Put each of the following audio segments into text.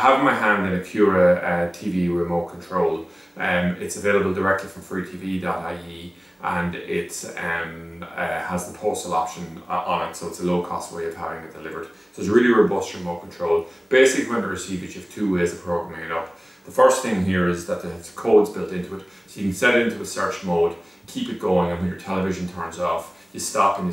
have in my hand an Akura uh, TV remote control. Um, it's available directly from freetv.ie and it um, uh, has the postal option uh, on it, so it's a low cost way of having it delivered. So it's a really robust remote control. Basically, when you receive it, you have two ways of programming it up. The first thing here is that there's codes built into it, so you can set it into a search mode, keep it going, and when your television turns off, you stop and you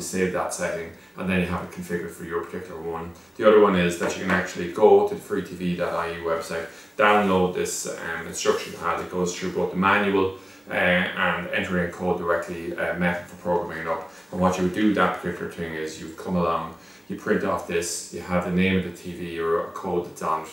save that setting, and then you have it configured for your particular one. The other one is that you can actually go to the freetv.ie website, download this um, instruction pad that goes through both the manual uh, and entering code directly uh, method for programming it up. And what you would do that particular thing is you come along, you print off this, you have the name of the TV or a code that's on it,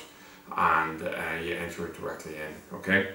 and uh, you enter it directly in, okay?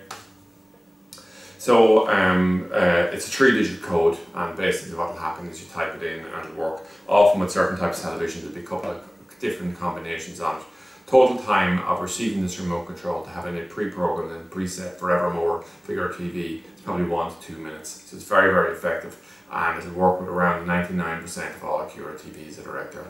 So um, uh, it's a three digit code and basically what will happen is you type it in and it'll work. Often with certain types of televisions there'll be a couple of different combinations on it. Total time of receiving this remote control to having it pre-programmed and preset forevermore for your TV is probably one to two minutes. So it's very, very effective and it'll work with around 99% of all Akura TVs that are out there.